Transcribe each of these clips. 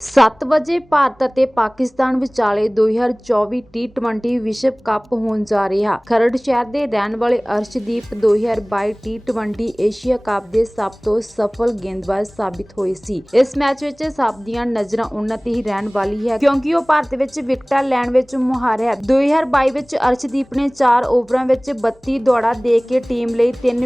7 ਵਜੇ ਭਾਰਤ ਅਤੇ ਪਾਕਿਸਤਾਨ ਵਿਚਾਲੇ 2024 ਟੀ20 ਵਿਸ਼ਵ ਕੱਪ ਹੋਣ ਜਾ ਰਿਹਾ। ਖਰੜ ਸ਼ਹਿਰ ਦੇ ਰਹਿਣ ਵਾਲੇ ਅਰਸ਼ਦੀਪ 2022 ਟੀ20 ਏਸ਼ੀਆ ਕੱਪ ਦੇ ਸਭ ਤੋਂ ਸਫਲ ਗੇਂਦਬਾਜ਼ ਸਾਬਿਤ ਹੋਏ ਸੀ। ਇਸ ਮੈਚ ਵਿੱਚ ਸਭ ਦੀਆਂ ਨਜ਼ਰਾਂ ਉਹਨਾਂ ਤੇ ਹੀ ਰਹਿਣ ਵਾਲੀ ਹੈ, ਕਿਉਂਕਿ ਉਹ ਭਾਰਤ ਵਿੱਚ ਵਿਕਟਾਂ ਲੈਣ ਵਿੱਚ ਮੁਹਾਰ ਹੈ। 2022 ਵਿੱਚ ਅਰਸ਼ਦੀਪ ਨੇ 4 ਓਵਰਾਂ ਵਿੱਚ 32 ਦੌੜਾਂ ਦੇ ਕੇ ਟੀਮ ਲਈ 3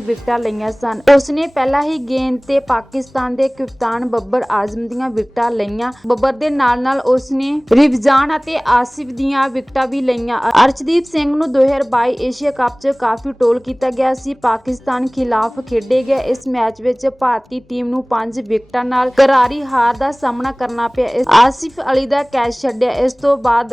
ਵਿਕਟਾਂ ਲਈਆਂ ਸਨ। ਉਸਨੇ ਪਹਿਲਾਂ ਹੀ ਗੇਂਦ ਤੇ ਪਾਕਿਸਤਾਨ ਦੇ ਕਪਤਾਨ ਬੱਬਰ ਆਜ਼ਮ ਦੀਆਂ ਵਿਕਟਾਂ ਲਈਆਂ ਬੱਬਰ ਦੇ ਨਾਲ-ਨਾਲ ਉਸਨੇ ਰਿਵਜ਼ਾਨ ਅਤੇ ਆਸਿਫ ਦੀਆਂ ਵਿਕਟਾਂ ਵੀ ਲਈਆਂ। ਅਰਸ਼ਦੀਪ ਸਿੰਘ ਨੂੰ 2022 ਏਸ਼ੀਆ ਕੱਪ 'ਚ ਕਾਫੀ ਟੋਲ ਕੀਤਾ ਗਿਆ ਸੀ। ਪਾਕਿਸਤਾਨ ਖਿਲਾਫ ਖੇਡੇ ਗਏ। ਇਸ ਮੈਚ ਵਿੱਚ ਭਾਰਤੀ ਟੀਮ ਨੂੰ 5 ਵਿਕਟਾਂ ਨਾਲ ਕਰਾਰੀ ਹਾਰ ਦਾ ਸਾਹਮਣਾ ਕਰਨਾ ਪਿਆ। ਆਸਿਫ ਅਲੀ ਦਾ ਕੈਚ ਛੱਡਿਆ। ਇਸ ਤੋਂ ਬਾਅਦ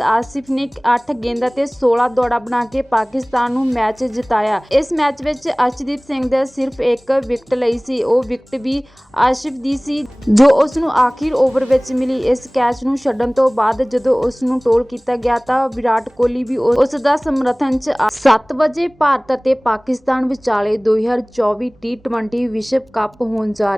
ਆਸਿਫ ਨੇ 8 ਗੇਂਦਾਂ ਤੇ 16 ਦੌੜਾ ਬਣਾ ਕੇ ਪਾਕਿਸਤਾਨ ਨੂੰ ਮੈਚ ਜਿਤਾਇਆ। ਇਸ ਮੈਚ ਵਿੱਚ ਅਰਸ਼ਦੀਪ ਸਿੰਘ ਦੇ ਸਿਰਫ ਇੱਕ ਵਿਕਟ ਲਈ ਸੀ। ਉਹ ਵਿਕਟ ਵੀ ਆਸਿਫ ਦੀ ਸੀ, ਜੋ ਉਸ ਨੂੰ ਆਖਿਰ ਓਵਰ ਵਿੱਚ ਮਿਲੀ। ਇਸ ਕੈਚ ਨੂੰ ਛੱਡਣ ਤੋਂ ਬਾਅਦ ਜਦੋਂ ਉਸ ਨੂੰ ਟੋਲ ਕੀਤਾ ਗਿਆ ਤਾਂ ਵਿਰਾਟ ਕੋਹਲੀ ਵੀ ਉਸ ਦਾ ਸਮਰਥਨ ਚ 7 ਵਜੇ ਭਾਰਤ ਅਤੇ ਪਾਕਿਸਤਾਨ ਵਿਚਾਲੇ 2024 ਟੀ20 ਵਿਸ਼ਵ ਕੱਪ ਹੋਣ ਜਾ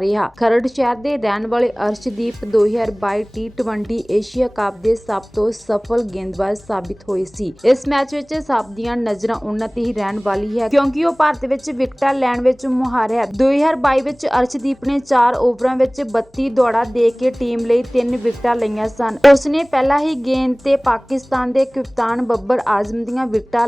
ਰਿਹਾ। ਖਰੜ ਸ਼ਹਿਰ ਦੇ ਰਹਿਣ ਵਾਲੇ ਅਰਸ਼ਦੀਪ 2022 ਟੀ20 ਏਸ਼ੀਆ ਕੱਪ ਦੇ ਸਭ ਤੋਂ ਸਫਲ ਗੇਂਦਬਾਜ਼ ਸਾਬਿਤ ਹੋਏ ਸੀ। ਇਸ ਮੈਚ ਵਿੱਚ ਸਭ ਦੀਆਂ ਨਜ਼ਰਾਂ ਉਹਨਾਂ ਤੇ ਹੀ ਰਹਿਣ ਵਾਲੀ ਹੈ ਕਿਉਂਕਿ ਉਹ ਭਾਰਤ ਵਿੱਚ ਵਿਕਟਾਂ ਲੈਣ ਵਿੱਚ ਮੁਹਾਰ ਹੈ। 2022 ਵਿੱਚ ਅਰਸ਼ਦੀਪ ਨੇ 4 ਓਵਰਾਂ ਵਿੱਚ 32 ਦੌੜਾਂ ਦੇ ਕੇ ਟੀਮ ਲਈ 3 ਵਿਕਟਾਂ ਲਈਆਂ ਸਨ। ਉਸਨੇ ਪਹਿਲਾਂ ਹੀ ਗੇਂਦ ਤੇ ਪਾਕਿਸਤਾਨ ਦੇ ਕਪਤਾਨ ਬੱਬਰ ਆਜ਼ਮ ਦੀਆਂ ਵਿਕਟਾਂ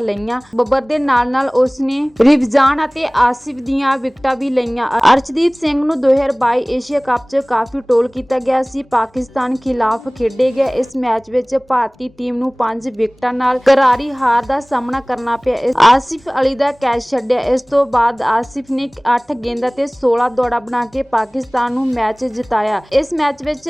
ਲਈਆਂ। ਬੱਬਰ ਦੇ ਨਾਲ-ਨਾਲ ਉਸਨੇ ਰਿਵਜ਼ਾਨ ਅਤੇ ਆਸਿਫ ਦੀਆਂ ਵਿਕਟਾਂ ਵੀ ਲਈਆਂ। ਅਰਸ਼ਦੀਪ ਸਿੰਘ ਨੂੰ 2022 ਏਸ਼ੀਆ ਕੱਪ 'ਚ ਕਾਫੀ ਟੋਲ ਕੀਤਾ ਗਿਆ ਸੀ। ਪਾਕਿਸਤਾਨ ਖਿਲਾਫ ਖੇਡੇ ਗਏ। ਇਸ ਮੈਚ ਵਿੱਚ ਭਾਰਤੀ ਟੀਮ ਨੂੰ 5 ਵਿਕਟਾਂ ਨਾਲ ਕਰਾਰੀ ਹਾਰ ਦਾ ਸਾਹਮਣਾ ਕਰਨਾ ਪਿਆ। ਆਸਿਫ ਅਲੀ ਦਾ ਕੈਚ ਛੱਡਿਆ। ਇਸ ਤੋਂ ਬਾਅਦ ਆਸਿਫ ਨੇ 8 ਗੇਂਦਾਂ ਤੇ 16 ਦੌੜਾਂ ਬਣਾ ਕੇ ਪਾਕਿਸਤਾਨ ਨੂੰ ਮੈਚ ਜਿਤਾਇਆ। ਇਸ ਮੈਚ ਵਿੱਚ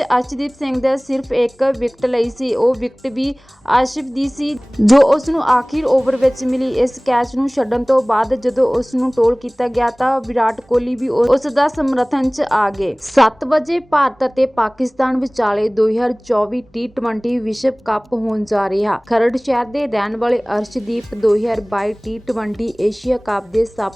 ਅਰਸ਼ਦੀਪ ਸਿੰਘ ਦੇ ਸਿਰਫ ਇੱਕ ਵਿਕਟ ਲਈ ਸੀ। ਉਹ ਵਿਕਟ ਵੀ ਆਸਿਫ ਦੀ ਸੀ, ਜੋ ਉਸ ਨੂੰ ਆਖਿਰ ਓਵਰ ਵਿੱਚ ਮਿਲੀ। ਇਸ ਕੈਚ ਨੂੰ ਛੱਡਣ ਤੋਂ ਬਾਅਦ ਜਦੋਂ ਉਸ ਨੂੰ ਟੋਲ ਕੀਤਾ ਗਿਆ ਤਾਂ ਵਿਰਾਟ ਕੋਹਲੀ ਵੀ ਉਸ ਦਾ ਸਮਰਥਨ ਚ ਆ ਗਏ। 7 ਵਜੇ ਭਾਰਤ ਅਤੇ ਪਾਕਿਸਤਾਨ ਵਿਚਾਲੇ 2024 ਟੀ20 ਵਿਸ਼ਵ ਕੱਪ ਹੋਣ ਜਾ ਰਿਹਾ। ਖਰੜ ਸ਼ਹਿਰ ਦੇ ਰਹਿਣ ਵਾਲੇ ਅਰਸ਼ਦੀਪ 2022 ਟੀ20 ਏਸ਼ੀਆ ਕੱਪ ਦੇ ਸਭ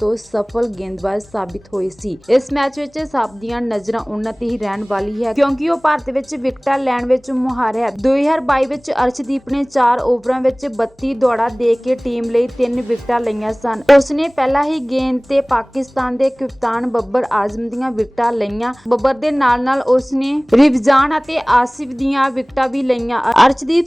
ਤੋਂ ਸਫਲ ਗੇਂਦਬਾਜ਼ ਸਾਬਿਤ ਹੋਏ ਸੀ। ਇਸ ਮੈਚ ਵਿੱਚ ਸਭ ਦੀਆਂ ਨਜ਼ਰਾਂ ਉਹਨਾਂ ਤੇ ਹੀ ਰਹਿਣ ਵਾਲੀ ਹੈ, ਕਿਉਂਕਿ ਉਹ ਭਾਰਤ ਵਿੱਚ ਵਿਕਟ ਲੈਣ ਵਿੱਚ ਮੁਹਾਰ ਹੈ 2022 ਵਿੱਚ ਅਰਸ਼ਦੀਪ ਨੇ 4 ਓਵਰਾਂ ਵਿੱਚ 32 ਦੌੜਾਂ ਦੇ ਕੇ ਟੀਮ ਲਈ 3 ਵਿਕਟਾਂ ਲਈਆਂ ਸਨ। ਉਸਨੇ ਪਹਿਲਾਂ ਹੀ ਗੇਂਦ ਤੇ ਪਾਕਿਸਤਾਨ ਦੇ ਕਪਤਾਨ ਬੱਬਰ ਆਜ਼ਮ ਦੀਆਂ ਵਿਕਟਾਂ ਲਈਆਂ। ਬੱਬਰ ਦੇ ਨਾਲ-ਨਾਲ ਉਸਨੇ ਰਿਵਜ਼ਾਨ ਅਤੇ ਆਸਿਫ ਦੀਆਂ ਵਿਕਟਾਂ ਵੀ ਲਈਆਂ। ਅਰਸ਼ਦੀਪ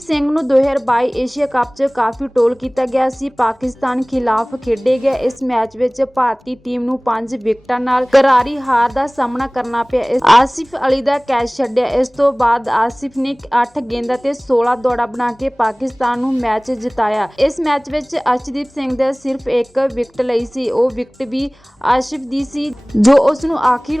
ਸਿੰਘ ਨੂੰ 2022 ਏਸ਼ੀਆ ਕੱਪ 'ਚ ਕਾਫੀ ਟੋਲ ਕੀਤਾ ਗਿਆ ਸੀ। ਪਾਕਿਸਤਾਨ ਖਿਲਾਫ ਖੇਡੇ ਗਏ ਇਸ ਮੈਚ ਵਿੱਚ ਭਾਰਤੀ ਟੀਮ ਨੂੰ 5 ਵਿਕਟਾਂ ਨਾਲ ਕਰਾਰੀ ਹਾਰ ਦਾ ਸਾਹਮਣਾ ਕਰਨਾ ਪਿਆ। ਆਸਿਫ ਅਲੀ ਦਾ ਕੈਚ ਛੱਡਿਆ। ਇਸ ਤੋਂ ਬਾਅਦ ਆਸਿਫ ਨੇ 8 ਗੇਂਦਾਂ ਤੇ 16 ਦੌੜਾਂ ਬਣਾ ਕੇ ਪਾਕਿਸਤਾਨ ਨੂੰ ਮੈਚ ਜਿਤਾਇਆ। ਇਸ ਮੈਚ ਵਿੱਚ ਅਰਸ਼ਦੀਪ ਸਿੰਘ ਦੇ ਸਿਰਫ ਇੱਕ ਵਿਕਟ ਲਈ ਸੀ। ਉਹ ਵਿਕਟ ਵੀ ਆਸਿਫ ਦੀ ਸੀ, ਜੋ ਉਸ ਨੂੰ ਆਖਿਰ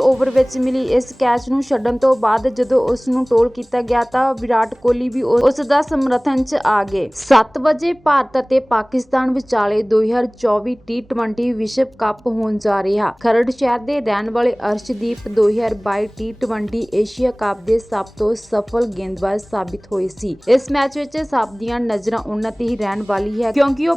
ਓਵਰ ਵਿੱਚ ਮਿਲੀ। ਇਸ ਕੈਚ ਨੂੰ ਛੱਡਣ ਤੋਂ ਬਾਅਦ ਜਦੋਂ ਉਸ ਨੂੰ ਟੋਲ ਕੀਤਾ ਗਿਆ ਤਾਂ ਵਿਰਾਟ ਕੋਹਲੀ ਵੀ ਉਸ ਦਾ ਸਮਰਥਨ ਚ ਆ ਗਏ। 7 ਵਜੇ ਭਾਰਤ ਅਤੇ ਪਾਕਿਸਤਾਨ ਵਿਚਾਲੇ 2024 ਟੀ20 ਵਿਸ਼ਵ ਕੱਪ ਹੋਣ ਜਾ ਰਿਹਾ। ਖਰੜ ਸ਼ਹਿਰ ਦੇ ਰਹਿਣ ਵਾਲੇ ਅਰਸ਼ਦੀਪ 2022 ਟੀ20 ਏਸ਼ੀਆ ਕੱਪ ਦੇ ਸਭ ਤੋਂ ਸਫਲ ਗੇਂਦਬਾਜ਼ ਸਾਬਿਤ ਹੋਏ ਸੀ। ਇਸ ਮੈਚ ਵਿੱਚ ਸਭ ਦੀਆਂ ਨਜ਼ਰਾਂ ਉਹਨਾਂ ਤੇ ਹੀ ਰਹਿਣ ਵਾਲੀ ਹੈ, ਕਿਉਂਕਿ ਉਹ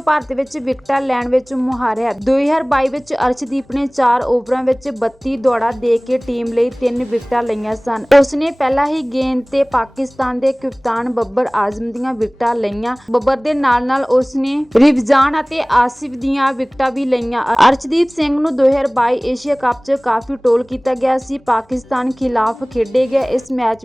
ਭਾਰਤ ਵਿੱਚ ਵਿਕਟਾਂ ਲੈਣ ਵਿੱਚ ਮੁਹਾਰ ਹੈ। 2022 ਵਿੱਚ ਅਰਸ਼ਦੀਪ ਨੇ 4 ਓਵਰਾਂ ਵਿੱਚ 32 ਦੌੜਾਂ ਦੇ ਕੇ ਟੀਮ ਲਈ 3 ਵਿਕਟਾਂ ਲਈਆਂ ਸਨ। ਉਸਨੇ ਪਹਿਲਾਂ ਹੀ ਗੇਂਦ ਤੇ ਪਾਕਿਸਤਾਨ ਦੇ ਕਪਤਾਨ ਬੱਬਰ ਆਜ਼ਮ ਦੀਆਂ ਵਿਕਟਾਂ ਲਈਆਂ। ਬੱਬਰ ਦੇ ਨਾਲ-ਨਾਲ ਉਸਨੇ ਰਿਵਜ਼ਾਨ ਅਤੇ ਆਸਿਫ ਦੀਆਂ ਵਿਕਟਾਂ ਵੀ ਲਈਆਂ। ਅਰਸ਼ਦੀਪ ਸਿੰਘ ਨੂੰ 2022 ਏਸ਼ੀਆ ਕੱਪ 'ਚ ਕਾਫੀ ਟੋਲ ਕੀਤਾ ਗਿਆ ਸੀ। ਪਾਕਿਸਤਾਨ ਖਿਲਾਫ ਖੇਡੇ ਗਏ ਇਸ ਮੈਚ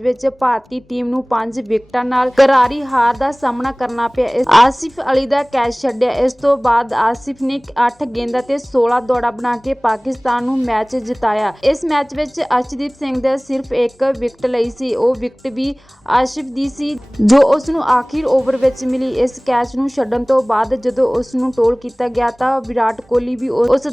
ਵਿੱਚ ਭਾਰਤ ਟੀਮ ਨੂੰ 5 ਵਿਕਟਾਂ ਨਾਲ ਕਰਾਰੀ ਹਾਰ ਦਾ ਸਾਹਮਣਾ ਕਰਨਾ ਪਿਆ। ਇਸ- ਆਸਿਫ ਅਲੀ ਦਾ ਕੈਚ ਛੱਡਿਆ। ਇਸ ਤੋਂ ਬਾਅਦ ਆਸਿਫ ਨੇ 8 ਗੇਂਦਾਂ ਤੇ 16 ਦੌੜਾਂ ਬਣਾ ਕੇ ਪਾਕਿਸਤਾਨ ਨੂੰ ਮੈਚ ਜਿਤਾਇਆ। ਇਸ ਮੈਚ ਵਿੱਚ ਅਰਸ਼ਦੀਪ ਸਿੰਘ ਦੇ ਸਿਰਫ ਇੱਕ ਵਿਕਟ ਲਈ ਸੀ। ਉਹ ਵਿਕਟ ਵੀ ਆਸਿਫ ਦੀ ਸੀ, ਜੋ ਉਸ ਨੂੰ ਆਖਿਰ ਓਵਰ ਵਿੱਚ ਮਿਲੀ। ਇਸ ਕੈਚ ਨੂੰ ਛੱਡਣ ਤੋਂ ਬਾਅਦ ਜਦੋਂ ਉਸ ਨੂੰ ਟੋਲ ਕੀਤਾ ਗਿਆ ਤਾਂ ਵਿਰਾਟ ਕੋਹਲੀ ਵੀ ਉਸ ਉਸ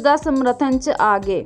ਦਾ ਸਮਰਥਨ ਚ ਆ ਗਏ।